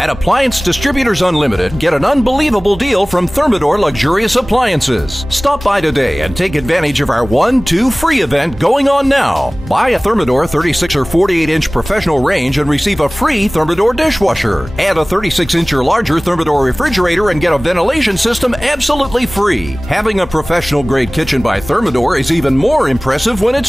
At Appliance Distributors Unlimited, get an unbelievable deal from Thermador Luxurious Appliances. Stop by today and take advantage of our 1 2 free event going on now. Buy a Thermador 36 or 48 inch professional range and receive a free Thermador dishwasher. Add a 36 inch or larger Thermador refrigerator and get a ventilation system absolutely free. Having a professional grade kitchen by Thermador is even more impressive when it's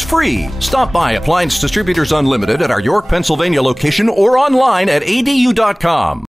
free. Stop by Appliance Distributors Unlimited at our York, Pennsylvania location or online at adu.com.